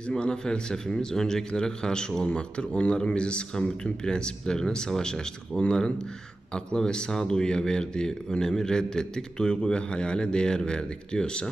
Bizim ana felsefemiz öncekilere karşı olmaktır. Onların bizi sıkan bütün prensiplerine savaş açtık. Onların akla ve sağduyuya verdiği önemi reddettik. Duygu ve hayale değer verdik diyorsa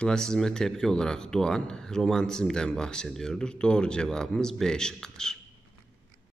klasizme tepki olarak doğan romantizmden bahsediyordur. Doğru cevabımız B şıkkıdır.